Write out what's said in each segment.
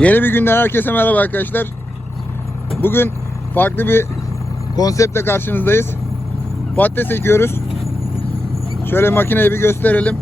Yeni bir günden herkese merhaba arkadaşlar. Bugün farklı bir konseptle karşınızdayız. Patates ekiyoruz. Şöyle makineyi bir gösterelim.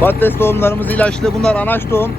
Patates tohumlarımız ilaçlı. Bunlar anaç tohum.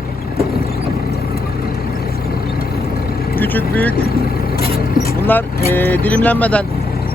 Küçük büyük. Bunlar eee, dilimlenmeden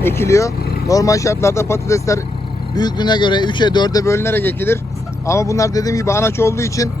ekiliyor. Normal şartlarda patatesler büyüklüğüne göre 3'e 4'e bölünerek ekilir. Ama bunlar dediğim gibi anaç olduğu için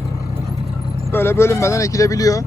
böyle bölünmeden ekilebiliyor.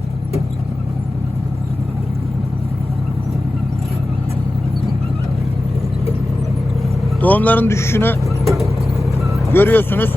Tohumların düşüşünü görüyorsunuz.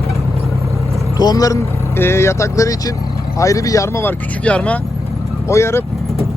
Tohumların e, yatakları için ayrı bir yarma var, küçük yarma. O yarıp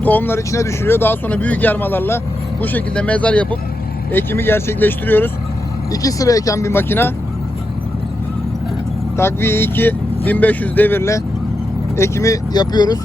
tohumlar içine düşürüyor. Daha sonra büyük yarmalarla bu şekilde mezar yapıp ekimi gerçekleştiriyoruz. İki sıra eken bir makina. Takviye 2 1500 devirle ekimi yapıyoruz.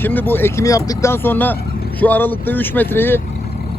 Şimdi bu ekimi yaptıktan sonra şu aralıkta 3 metreyi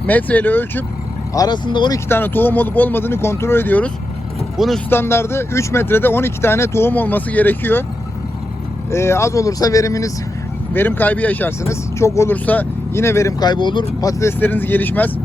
metreyle ölçüp arasında 12 tane tohum olup olmadığını kontrol ediyoruz. Bunun standardı 3 metrede 12 tane tohum olması gerekiyor. Ee, az olursa veriminiz verim kaybı yaşarsınız. Çok olursa yine verim kaybı olur. Patatesleriniz gelişmez.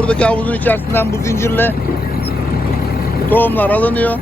Buradaki havuzun içerisinden bu zincirle tohumlar alınıyor.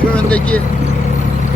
Şu öndeki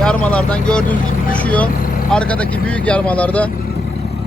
yarmalardan gördüğünüz gibi düşüyor. Arkadaki büyük yarmalarda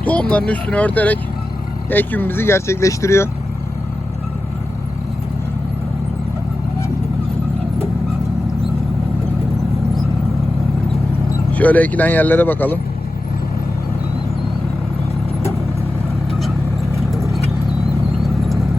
tohumların üstünü örterek ekimimizi gerçekleştiriyor. Şöyle ekilen yerlere bakalım.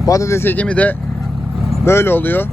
Patates ekimi de böyle oluyor.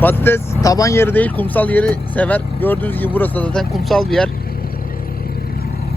Patates taban yeri değil kumsal yeri sever. Gördüğünüz gibi burası zaten kumsal bir yer.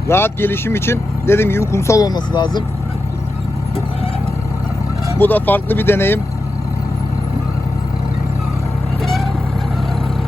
Rahat gelişim için dediğim gibi kumsal olması lazım. Bu da farklı bir deneyim.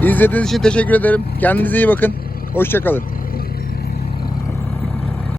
İzlediğiniz için teşekkür ederim. Kendinize iyi bakın. Hoşçakalın.